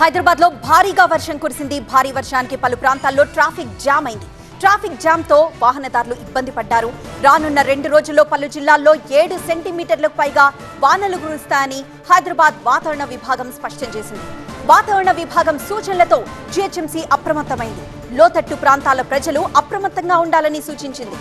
హైదరాబాద్లో భారీగా వర్షం కురిసింది. భారీ వర్షానికి పలు ప్రాంతాల్లో ట్రాఫిక్ జామ్ అయింది. ట్రాఫిక్ జామ్తో వాహనదారులు ఇబ్బంది పడ్డారు. రానున్న రెండు రోజుల్లో పలు జిల్లాల్లో ఏడు సెంటీమీటర్లకు పైగా వానలు కురుస్తాయని హైదరాబాద్ వాతావరణ విభాగం స్పష్టం చేసింది. వాతావరణ విభాగం సూచనలతో జిహెచ్ఎంసీ అప్రమత్తమైంది. లోతట్టు ప్రాంతాల ప్రజలు అప్రమత్తంగా ఉండాలని సూచించింది.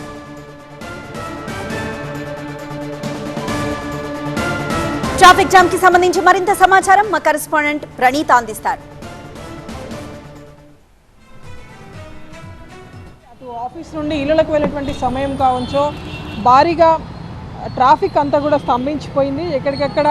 ట్రాఫిక్ జామ్కి సంబంధించి మరింత సమాచారం మా కరెస్పాండెంట్ ప్రణీత అందిస్తారు. అటు ఆఫీస్ నుండి ఇళ్ళలకు వెళ్ళేటువంటి సమయం కావచ్చు. భారీగా ట్రాఫిక్ అంతా కూడా స్తంభించిపోయింది. ఎక్కడికక్కడ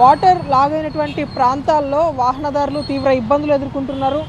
వాటర్ లాగైనటువంటి ప్రాంతాల్లో వాహనదారులు తీవ్ర ఇబ్బందులు ఎదుర్కొంటున్నారు.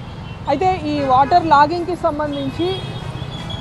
అయితే ఈ వాటర్ లాగింగ్కి సంబంధించి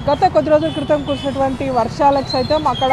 గత కొద్ది రోజుల క్రితం కురిసినటువంటి వర్షాలకు సైతం అక్కడ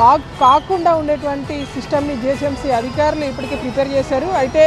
లాగ్ కాకుండా ఉండేటువంటి సిస్టమ్ని జేసీఎంసీ అధికారులు ఇప్పటికే ప్రిపేర్ చేశారు. అయితే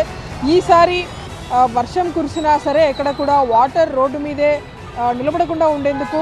ఈసారి వర్షం కురిసినా సరే ఎక్కడ కూడా వాటర్ రోడ్డు మీదే నిలబడకుండా ఉండేందుకు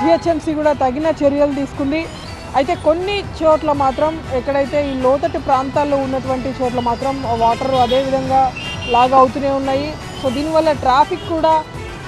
జిహెచ్ఎంసీ కూడా తగిన చర్యలు తీసుకుంది. అయితే కొన్ని చోట్ల మాత్రం ఎక్కడైతే ఈ లోతటి ప్రాంతాల్లో ఉన్నటువంటి చోట్ల మాత్రం వాటర్ అదే విధంగా లాగా అవుతూనే ఉన్నాయి. సో దీనివల్ల ట్రాఫిక్ కూడా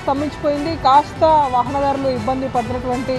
స్తంభించిపోయింది. కాస్త వాహనదారులు ఇబ్బంది పడినటువంటి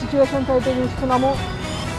సిచ్యువేషన్స్ అయితే చూస్తున్నాము.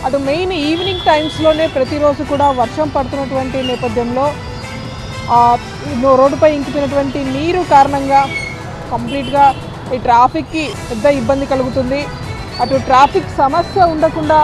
అటు మెయిన్ ఈవినింగ్ టైమ్స్లోనే ప్రతిరోజు కూడా వర్షం పడుతున్నటువంటి నేపథ్యంలో రోడ్డుపై ఇంకిపోయినటువంటి నీరు కారణంగా కంప్లీట్గా ఈ ట్రాఫిక్కి పెద్ద ఇబ్బంది కలుగుతుంది. అటు ట్రాఫిక్ సమస్య ఉండకుండా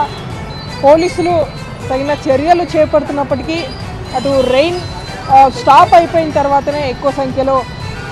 పోలీసులు తగిన చర్యలు చేపడుతున్నప్పటికీ అటు రెయిన్ స్టాప్ అయిపోయిన తర్వాతనే ఎక్కువ సంఖ్యలో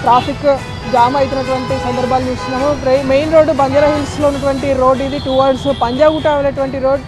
ట్రాఫిక్ జామ్ అవుతున్నటువంటి సందర్భాలు చూస్తున్నాము. మెయిన్ రోడ్డు బంజారా హిల్స్లో ఉన్నటువంటి రోడ్ ఇది. టువర్డ్స్ పంజాగుట వెళ్ళేటువంటి రోడ్.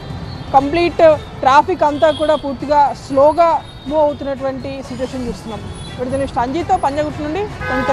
కంప్లీట్ ట్రాఫిక్ అంతా కూడా పూర్తిగా స్లోగా మూవ్ అవుతున్నటువంటి సిచ్యువేషన్ చూస్తున్నాం. ఇప్పుడు దీని సంజీతో పంజాగుట నుండి కవిత